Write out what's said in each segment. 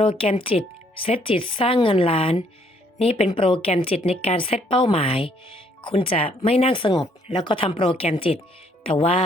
รแกรมจิตเซตจิตสร้างเงินล้าน นี่เป็นโปรแกรมจิตในการเซตเป้าหมาย คุณจะไม่นั่งสงบแล้วก็ทำโปรแกรมจิต แต่ว่า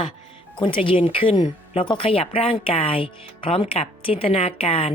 คุณจะยืนขึ้น แล้วก็ขยับร่างกาย พร้อมกับจินตนาการ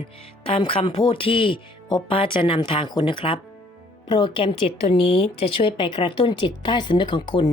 ตามคำพูดที่โอป้าจะนำทางคุณนะครับ โปรแกรมจิตตัวนี้จะช่วยไปกระตุ้นจิตใต้สำนึกของคุณ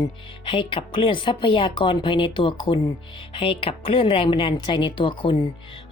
ให้กับเคลื่อนทรัพยากรภายในตัวคุณ ให้กับเคลื่อนแรงบันดาลใจในตัวคุณ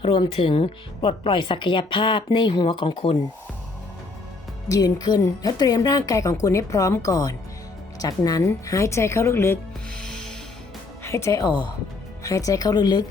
รวมถึงปลดปล่อยศักยภาพในหัวของคุณ ยืนขึ้นและเตรียมร่างกายของคุณให้พร้อมก่อน จากนั้นหายใจเข้าลึกๆหายใจออกหายใจเข้าลึก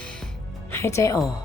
ๆหายใจออก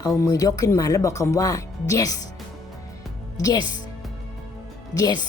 เอามือยกขึ้นมาแล้วบอกคำว่า yes yes yes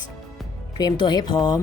เตรียมตัวให้พร้อม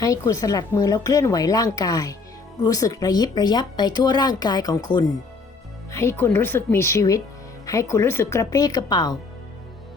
ให้คุณสลัดมือแล้วเคลื่อนไหวร่างกาย รู้สึกระยิบระยับไปทั่วร่างกายของคุณ ให้คุณรู้สึกมีชีวิต ให้คุณรู้สึกกระปรี้กระเป๋า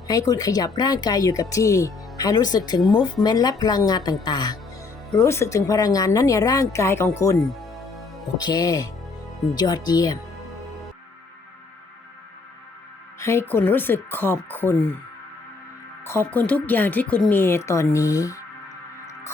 ให้คุณขยับร่างกายอยู่กับที่ ให้รู้สึกถึง movement และพลังงานต่างๆ รู้สึกถึงพลังงานนั้นในร่างกายของคุณ โอเค ยอดเยี่ยม ให้คุณรู้สึกขอบคุณ ขอบคุณทุกอย่างที่คุณมีในตอนนี้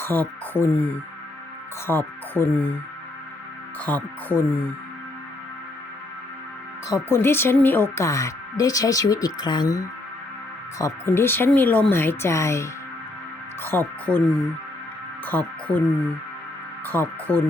ขอบคุณ ขอบคุณ ขอบคุณ ขอบคุณที่ฉันมีโอกาสได้ใช้ชีวิตอีกครั้ง ขอบคุณที่ฉันมีลมหายใจ ขอบคุณ ขอบคุณ ขอบคุณ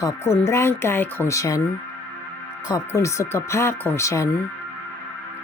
ขอบคุณร่างกายของฉัน ขอบคุณสุขภาพของฉัน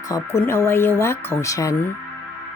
ขอบคุณอวัยวะของฉัน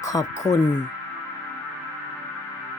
ขอบคุณ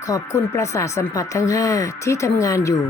ขอบคุณประสาทสัมผัสทั้งห้าที่ทำงานอยู่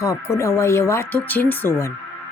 ขอบคุณอวัยวะทุกชิ้นส่วน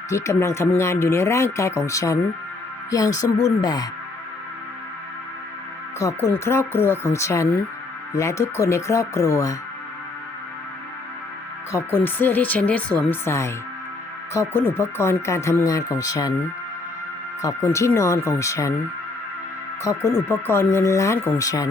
ที่กำลังทำงานอยู่ในร่างกายของฉัน อย่างสมบูรณ์แบบ ขอบคุณครอบครัวของฉัน และทุกคนในครอบครัว ขอบคุณเสื้อที่ฉันได้สวมใส่ ขอบคุณอุปกรณ์การทำงานของฉัน ขอบคุณที่นอนของฉัน ขอบคุณอุปกรณ์เงินล้านของฉัน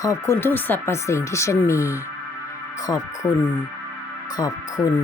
ขอบคุณทุกสรรพสิ่งที่ฉันมี ขอบคุณ ขอบคุณ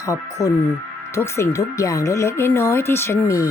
ขอบคุณทุกสิ่งทุกอย่างเล็กๆน้อยๆที่ฉันมี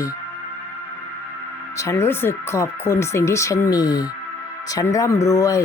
ฉันรู้สึกขอบคุณสิ่งที่ฉันมี ฉันร่ำรวย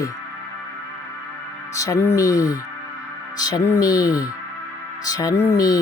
ฉันมี ฉันมี ฉันมี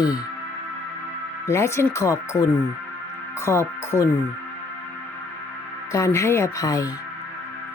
และฉันขอบคุณ ขอบคุณ การให้อภัย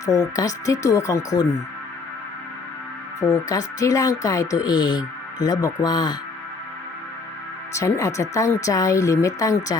โฟกัสที่ตัวของคุณ โฟกัสที่ร่างกายตัวเอง แล้วบอกว่า ฉันอาจจะตั้งใจหรือไม่ตั้งใจ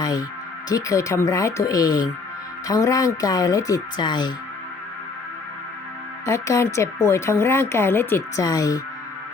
ที่เคยทำร้ายตัวเอง ทั้งร่างกายและจิตใจ อาการเจ็บป่วยทั้งร่างกายและจิตใจ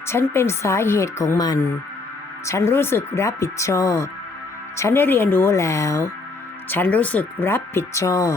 ฉันเป็นสาเหตุของมัน ฉันรู้สึกรับผิดชอบ ฉันได้เรียนรู้แล้ว ฉันรู้สึกรับผิดชอบ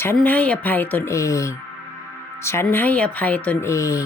ฉันให้อภัยตนเอง ฉันให้อภัยตนเอง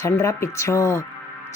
ฉันรับผิดชอบ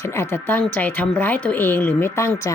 ฉันอาจจะตั้งใจทำร้ายตัวเองหรือไม่ตั้งใจ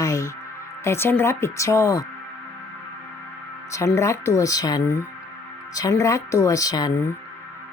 แต่ฉันรับผิดชอบ ฉันรักตัวฉัน ฉันรักตัวฉัน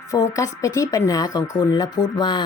โฟกัสไปที่ปัญหาของคุณและพูดว่า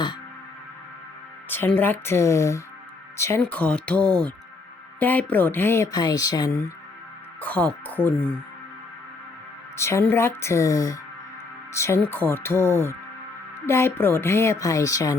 ฉันรักเธอ ฉันขอโทษ ได้โปรดให้อภัยฉัน ขอบคุณ ฉันรักเธอ ฉันขอโทษ ได้โปรดให้อภัยฉัน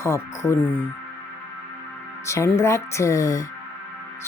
ขอบคุณ ฉันรักเธอ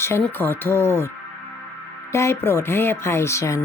ฉันขอโทษ ได้โปรดให้อภัยฉัน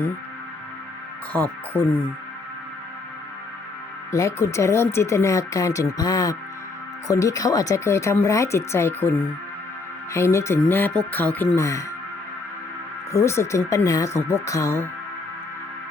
ขอบคุณ และคุณจะเริ่มจินตนาการถึงภาพ คนที่เขาอาจจะเคยทำร้ายจิตใจคุณ ให้นึกถึงหน้าพวกเขาขึ้นมา รู้สึกถึงปัญหาของพวกเขา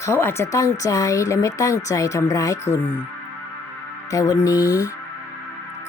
เขาอาจจะตั้งใจและไม่ตั้งใจทำร้ายคุณ แต่วันนี้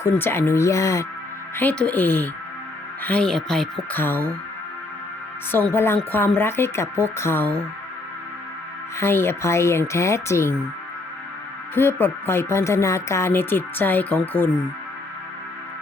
คุณจะอนุญาตให้ตัวเอง ให้อภัยพวกเขา ส่งพลังความรักให้กับพวกเขา ให้อภัยอย่างแท้จริง เพื่อปลดปล่อยพันธนาการในจิตใจของคุณ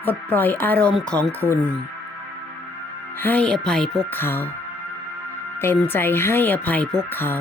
ปลดปล่อยอารมณ์ของคุณ ให้อภัยพวกเขา เต็มใจให้อภัยพวกเขา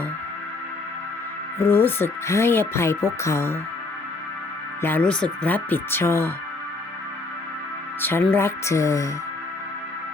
รู้สึกให้อภัยพวกเขา แล้วรู้สึกรับผิดชอบ ฉันรักเธอ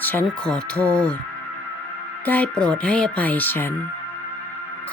ฉันขอโทษ ได้โปรดให้อภัยฉัน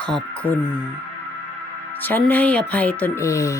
ขอบคุณ ฉันให้อภัยตนเอง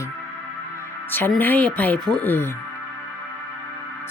ฉันให้อภัยผู้อื่น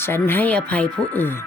ฉันให้อภัยผู้อื่น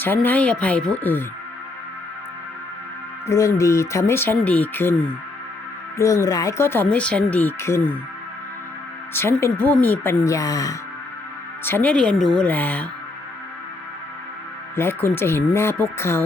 ฉันให้อภัยผู้อื่น เรื่องดีทำให้ฉันดีขึ้น เรื่องร้ายก็ทำให้ฉันดีขึ้น ฉันเป็นผู้มีปัญญา ฉันได้เรียนรู้แล้ว และคุณจะเห็นหน้าพวกเขา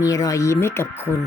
มีรอยยิ้มให้กับคุณ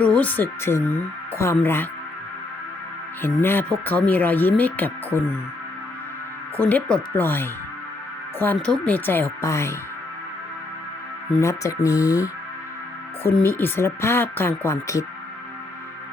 รู้สึกถึงความรัก เห็นหน้าพวกเขามีรอยยิ้มให้กับคุณ คุณได้ปลดปล่อยความทุกข์ในใจออกไป นับจากนี้ คุณมีอิสรภาพทางความคิด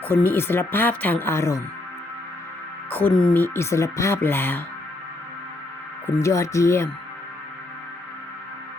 คุณมีอิสรภาพทางอารมณ์ คุณมีอิสรภาพแล้ว คุณยอดเยี่ยม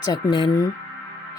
จากนั้น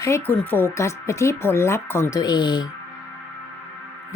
ให้คุณโฟกัสไปที่ผลลัพธ์ของตัวเอง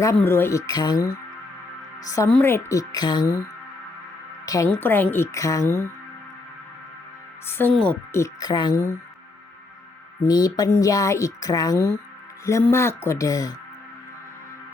ร่ำรวยอีกครั้งสำเร็จอีกครั้ง แข็งแกร่งอีกครั้ง สงบอีกครั้ง มีปัญญาอีกครั้งและมากกว่าเดิม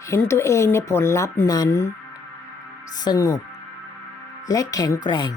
เห็นตัวเองในผลลัพธ์นั้น สงบ และแข็งแกร่ง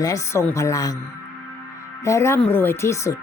และทรงพลัง และร่ำรวยที่สุด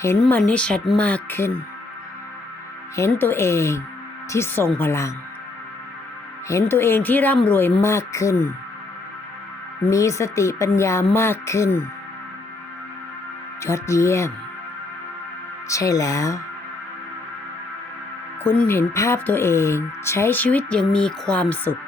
เห็นมันให้ชัดมากขึ้น เห็นตัวเองที่ทรงพลัง เห็นตัวเองที่ร่ำรวยมากขึ้น มีสติปัญญามากขึ้น ยอดเยี่ยม ใช่แล้ว คุณเห็นภาพตัวเองใช้ชีวิตยังมีความสุข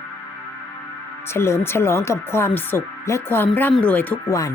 เฉลิมฉลองกับความสุขและความร่ำรวยทุกวัน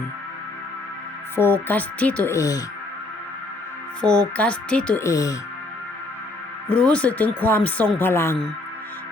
โฟกัสที่ตัวเอง โฟกัสที่ตัวเอง รู้สึกถึงความทรงพลัง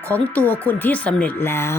ของตัวคุณที่สำเร็จแล้ว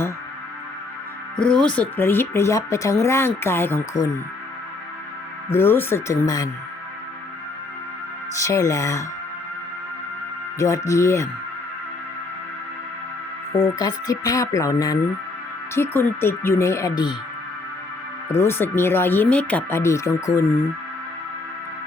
รู้สึกระยิบระยับไปทั้งร่างกายของคุณ รู้สึกถึงมัน ใช่แล้ว ยอดเยี่ยม โฟกัสที่ภาพเหล่านั้นที่คุณติดอยู่ในอดีต รู้สึกมีรอยยิ้มให้กับอดีตของคุณ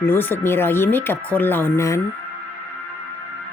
รู้สึกมีรอยยิ้มให้กับคนเหล่านั้น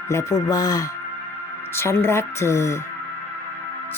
และพูดว่า ฉันรักเธอ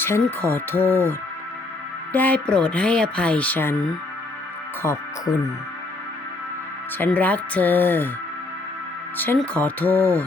ฉันขอโทษ ได้โปรดให้อภัยฉัน ขอบคุณ ฉันรักเธอ ฉันขอโทษ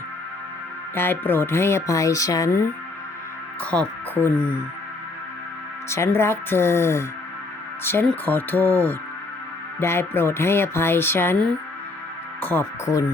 ได้โปรดให้อภัยฉัน ขอบคุณ ฉันรักเธอ ฉันขอโทษ ได้โปรดให้อภัยฉัน ขอบคุณ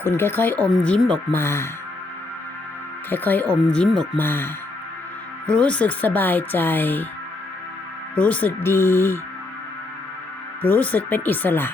คุณค่อยๆ อมยิ้มออกมา ค่อยๆ อมยิ้มออกมา รู้สึกสบายใจ รู้สึกดี รู้สึกเป็นอิสระ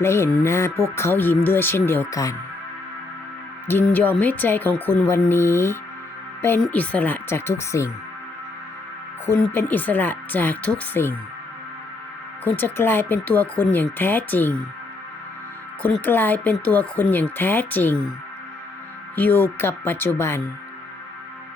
และเห็นหน้าพวกเขายิ้มด้วยเช่นเดียวกัน ยินยอมให้ใจของคุณวันนี้ เป็นอิสระจากทุกสิ่ง คุณเป็นอิสระจากทุกสิ่ง คุณจะกลายเป็นตัวคุณอย่างแท้จริง คุณกลายเป็นตัวคุณอย่างแท้จริง อยู่กับปัจจุบัน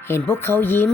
เห็นพวกเขายิ้ม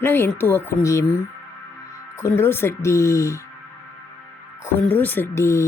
แล้วเห็นตัวคุณยิ้ม คุณรู้สึกดี คุณรู้สึกดี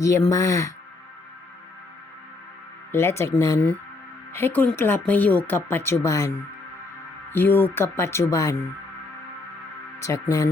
เยี่ยมมาก และจากนั้นให้คุณกลับมาอยู่กับปัจจุบัน อยู่กับปัจจุบัน จากนั้น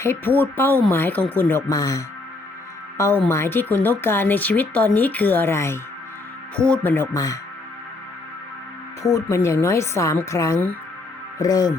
ให้พูดเป้าหมายของคุณออกมา เป้าหมายที่คุณต้องการในชีวิตตอนนี้คืออะไร พูดมันออกมา พูดมันอย่างน้อยสามครั้ง เริ่ม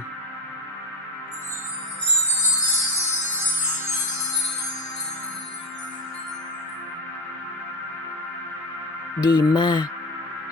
ดีมาก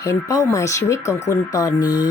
เห็นเป้าหมายชีวิตของคุณตอนนี้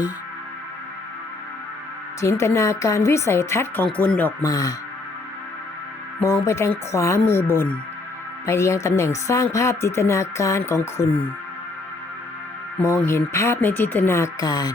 จินตนาการวิสัยทัศน์ของคุณออกมา มองไปทางขวามือบน ไปยังตำแหน่งสร้างภาพจินตนาการของคุณ มองเห็นภาพในจินตนาการ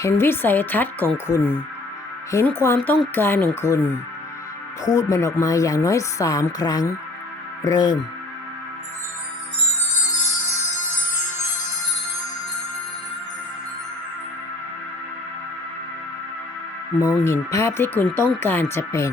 เห็นวิสัยทัศน์ของคุณ เห็นความต้องการของคุณ พูดมันออกมาอย่างน้อยสามครั้ง เริ่ม มองเห็นภาพที่คุณต้องการจะเป็น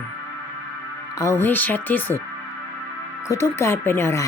เอาให้ชัดที่สุด คุณต้องการเป็นอะไร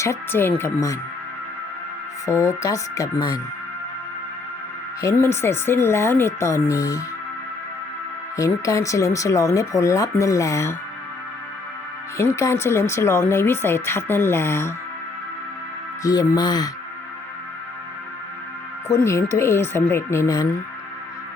ชัดเจนกับมัน โฟกัสกับมัน เห็นมันเสร็จสิ้นแล้วในตอนนี้ เห็นการเฉลิมฉลองในผลลัพธ์นั่นแล้ว เห็นการเฉลิมฉลองในวิสัยทัศน์นั้นแล้ว เยี่ยมมาก คุณเห็นตัวเองสำเร็จในนั้น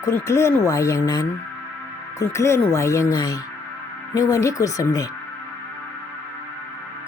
คุณเคลื่อนไหวอย่างนั้น คุณเคลื่อนไหวยังไง ในวันที่คุณสำเร็จ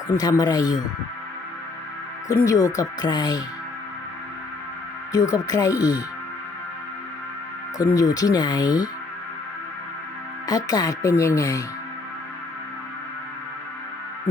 คุณทำอะไรอยู่ คุณอยู่กับใคร อยู่กับใครอีก คุณอยู่ที่ไหน อากาศเป็นยังไง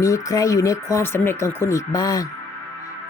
มีใครอยู่ในความสำเร็จของคุณอีกบ้าง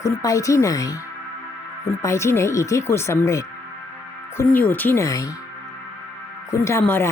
คุณไปที่ไหน คุณไปที่ไหนอีกที่คุณสำเร็จคุณอยู่ที่ไหน คุณทำอะไร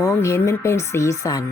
มองเห็นมันเป็นสีสัน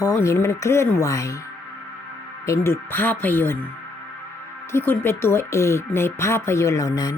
มองเห็นมันเคลื่อนไหว เป็นดุจภาพยนตร์ ที่คุณเป็นตัวเอกในภาพยนตร์เหล่านั้น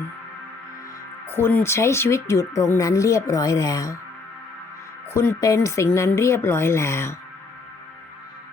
คุณใช้ชีวิตหยุดตรงนั้นเรียบร้อยแล้ว คุณเป็นสิ่งนั้นเรียบร้อยแล้ว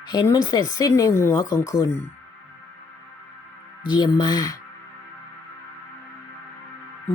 เห็นมันเสร็จสิ้นในหัวของคุณ เยี่ยมมาก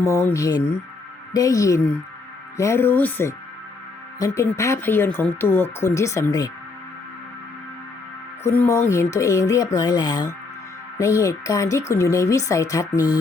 มองเห็น ได้ยิน และรู้สึก มันเป็นภาพยนตร์ของตัวคุณที่สำเร็จ คุณมองเห็นตัวเองเรียบร้อยแล้ว ในเหตุการณ์ที่คุณอยู่ในวิสัยทัศน์นี้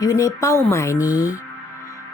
อยู่ในเป้าหมายนี้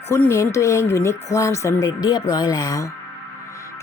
คุณเห็นตัวเองอยู่ในความสำเร็จเรียบร้อยแล้ว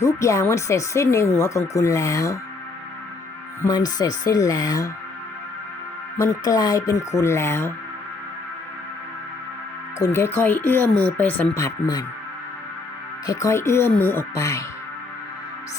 ทุกอย่างมันเสร็จสิ้นในหัวของคุณแล้ว มันเสร็จสิ้นแล้ว มันกลายเป็นคุณแล้ว คุณค่อยๆ เอื้อมมือไปสัมผัสมัน ค่อยๆ เอื้อมมือออกไป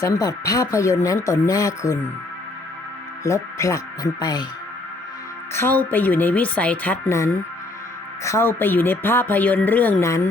สัมผัสภาพยนตร์นั้นต่อหน้าคุณ แล้วผลักมันไป เข้าไปอยู่ในวิสัยทัศน์นั้น เข้าไปอยู่ในภาพยนตร์เรื่องนั้น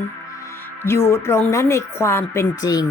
อยู่ตรงนั้นในความเป็นจริง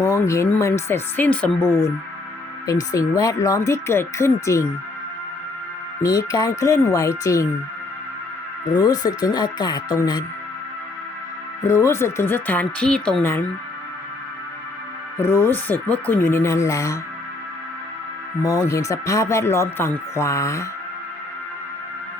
มองเห็นมันเสร็จสิ้นสมบูรณ์ เป็นสิ่งแวดล้อมที่เกิดขึ้นจริง มีการเคลื่อนไหวจริง รู้สึกถึงอากาศตรงนั้น รู้สึกถึงสถานที่ตรงนั้น รู้สึกว่าคุณอยู่ในนั้นแล้ว มองเห็นสภาพแวดล้อมฝั่งขวา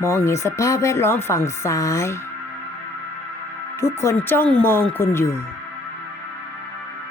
มองเห็นสภาพแวดล้อมฝั่งซ้าย ทุกคนจ้องมองคุณอยู่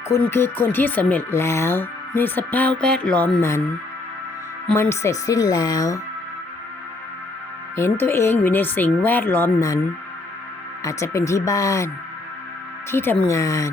คุณคือคนที่สำเร็จแล้วในสภาพแวดล้อมนั้น มันเสร็จสิ้นแล้ว เห็นตัวเองอยู่ในสิ่งแวดล้อมนั้น อาจจะเป็นที่บ้าน ที่ทำงาน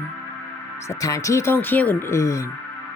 สถานที่ท่องเที่ยวอื่น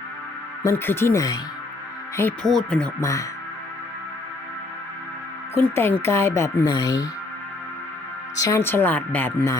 ๆ มันคือที่ไหน ให้พูดมันออกมา คุณแต่งกายแบบไหน ชาญฉลาดแบบไหน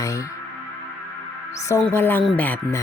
ทรงพลังแบบไหน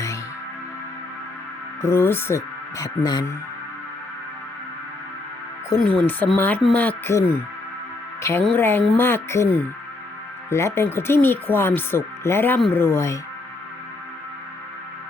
รู้สึกแบบนั้น คุณหุ่นสมาร์ทมากขึ้น แข็งแรงมากขึ้น และเป็นคนที่มีความสุขและร่ำรวย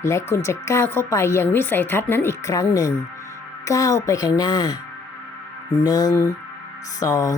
และคุณจะก้าวเข้าไปยังวิสัยทัศน์นั้นอีกครั้งหนึ่ง ก้าวไปข้างหน้าหนึ่งสอง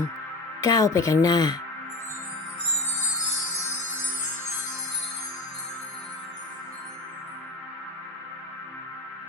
ก้าวไปข้างหน้า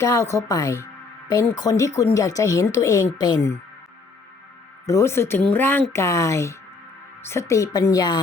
ก้าวเข้าไป เป็นคนที่คุณอยากจะเห็นตัวเองเป็น รู้สึกถึงร่างกาย สติปัญญา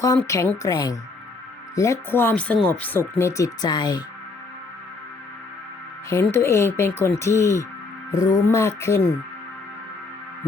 ความแข็งแกร่ง และความสงบสุขในจิตใจ เห็นตัวเองเป็นคนที่รู้มากขึ้น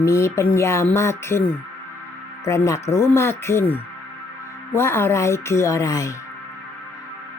มีปัญญามากขึ้นตระหนักรู้มากขึ้น ว่าอะไรคืออะไร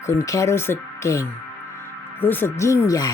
คุณแค่รู้สึกเก่ง รู้สึกยิ่งใหญ่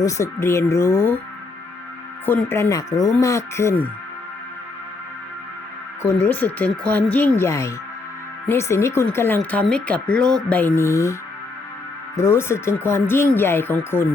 รู้สึกเรียนรู้ คุณตระหนักรู้มากขึ้น คุณรู้สึกถึงความยิ่งใหญ่ ในสิ่งที่คุณกำลังทำให้กับโลกใบนี้ รู้สึกถึงความยิ่งใหญ่ของคุณ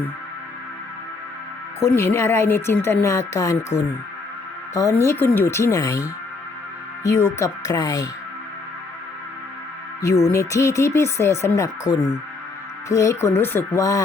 คุณเห็นอะไรในจินตนาการคุณ ตอนนี้คุณอยู่ที่ไหน อยู่กับใคร อยู่ในที่ที่พิเศษสำหรับคุณ เพื่อให้คุณรู้สึกว่า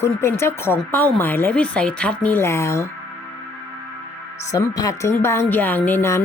คุณเป็นเจ้าของเป้าหมายและวิสัยทัศน์นี้แล้ว สัมผัสถึงบางอย่างในนั้น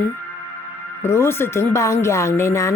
รู้สึกถึงบางอย่างในนั้น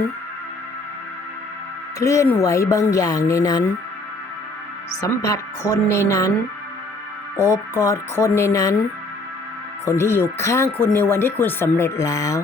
เคลื่อนไหวบางอย่างในนั้น สัมผัสคนในนั้น โอบกอดคนในนั้น คนที่อยู่ข้างคุณในวันที่คุณสำเร็จแล้ว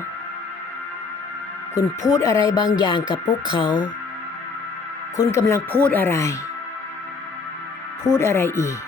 คุณพูดอะไรบางอย่างกับพวกเขา คุณกำลังพูดอะไร พูดอะไรอีก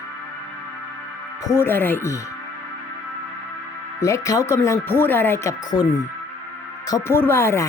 พูดอะไรอีก และเขากำลังพูดอะไรกับคุณ เขาพูดว่าอะไร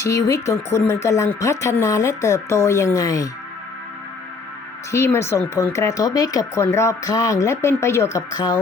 ชีวิตของคุณมันกำลังพัฒนาและเติบโตยังไง ที่มันส่งผลกระทบให้กับคนรอบข้างและเป็นประโยชน์กับเขา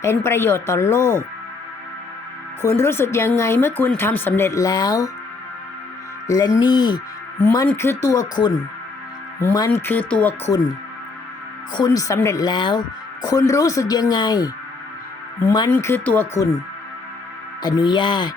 เป็นประโยชน์ต่อโลก คุณรู้สึกยังไงเมื่อคุณทำสำเร็จแล้ว และนี่มันคือตัวคุณ มันคือตัวคุณ คุณสำเร็จแล้ว คุณรู้สึกยังไง มันคือตัวคุณ อนุญาต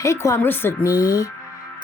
ให้ความรู้สึกนี้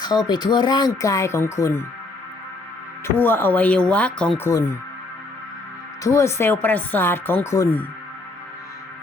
เข้าไปทั่วร่างกายของคุณ ทั่วอวัยวะของคุณ ทั่วเซลล์ประสาทของคุณ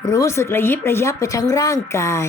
รู้สึกระยิบระยับไปทั้งร่างกาย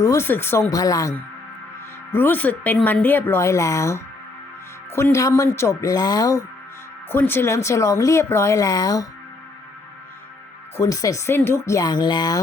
รู้สึกทรงพลัง รู้สึกเป็นมันเรียบร้อยแล้ว คุณทำมันจบแล้ว คุณเฉลิมฉลองเรียบร้อยแล้ว คุณเสร็จสิ้นทุกอย่างแล้ว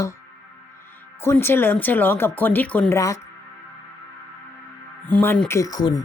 คุณเฉลิมฉลองกับคนที่คุณรัก มันคือคุณ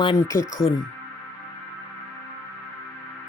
มันคือคุณ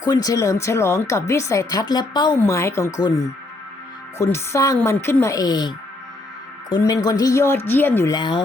คุณเฉลิมฉลองกับวิสัยทัศน์และเป้าหมายของคุณ คุณสร้างมันขึ้นมาเอง คุณเป็นคนที่ยอดเยี่ยมอยู่แล้ว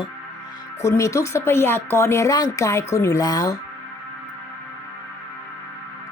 คุณมีทุกทรัพยากรในร่างกายคุณอยู่แล้ว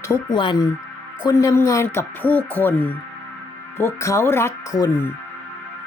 ทุกวัน คุณทำงานกับผู้คน พวกเขารักคุณ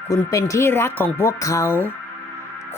คุณเป็นที่รักของพวกเขา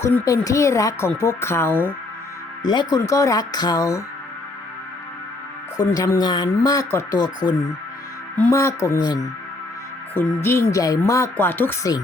คุณเป็นที่รักของพวกเขา และคุณก็รักเขา คุณทำงานมากกว่าตัวคุณ มากกว่าเงิน คุณยิ่งใหญ่มากกว่าทุกสิ่ง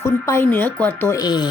คุณไปเหนือกว่าตัวเอง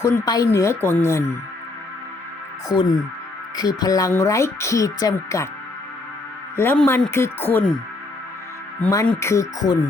คุณไปเหนือกว่าเงิน คุณคือพลังไร้ขีดจำกัด และมันคือคุณ มันคือคุณ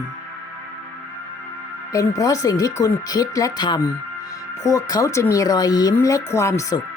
เป็นเพราะสิ่งที่คุณคิดและทำพวกเขาจะมีรอยยิ้มและความสุข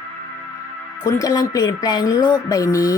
คุณกำลังเปลี่ยนแปลงโลกใบนี้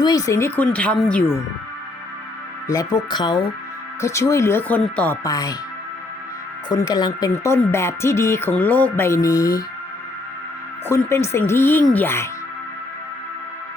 ด้วยสิ่งที่คุณทำอยู่ และพวกเขาก็ช่วยเหลือคนต่อไป คุณกำลังเป็นต้นแบบที่ดีของโลกใบนี้ คุณเป็นสิ่งที่ยิ่งใหญ่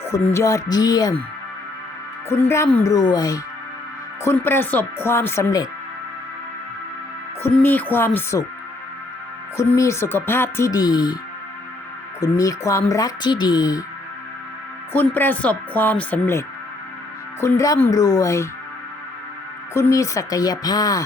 คุณยอดเยี่ยม คุณร่ำรวย คุณประสบความสำเร็จ คุณมีความสุข คุณมีสุขภาพที่ดี คุณมีความรักที่ดี คุณประสบความสำเร็จ คุณร่ำรวย คุณมีศักยภาพ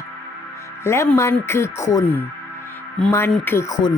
และมันคือคุณ มันคือคุณ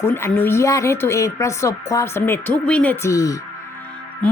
คุณอนุญาตให้ตัวเองประสบความสำเร็จทุกวินาที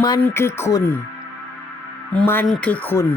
มันคือคุณ มันคือคุณ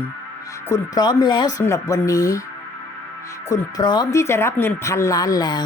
คุณพร้อมแล้วสำหรับวันนี้ คุณพร้อมที่จะรับเงินพันล้านแล้ว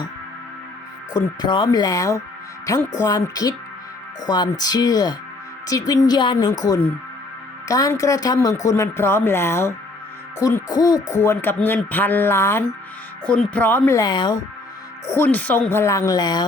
คุณพร้อมแล้ว ทั้งความคิด ความเชื่อ จิตวิญญาณของคุณ การกระทำของคุณมันพร้อมแล้ว คุณคู่ควรกับเงินพันล้าน คุณพร้อมแล้ว คุณทรงพลังแล้ว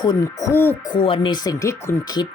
คุณคู่ควรในสิ่งที่คุณคิด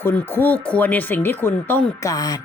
คุณคู่ควรในสิ่งที่คุณต้องการ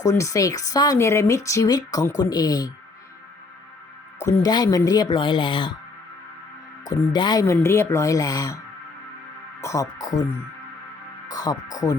คุณเสกสร้างเนรมิตชีวิตของคุณเอง คุณได้มันเรียบร้อยแล้ว คุณได้มันเรียบร้อยแล้ว ขอบคุณ ขอบคุณ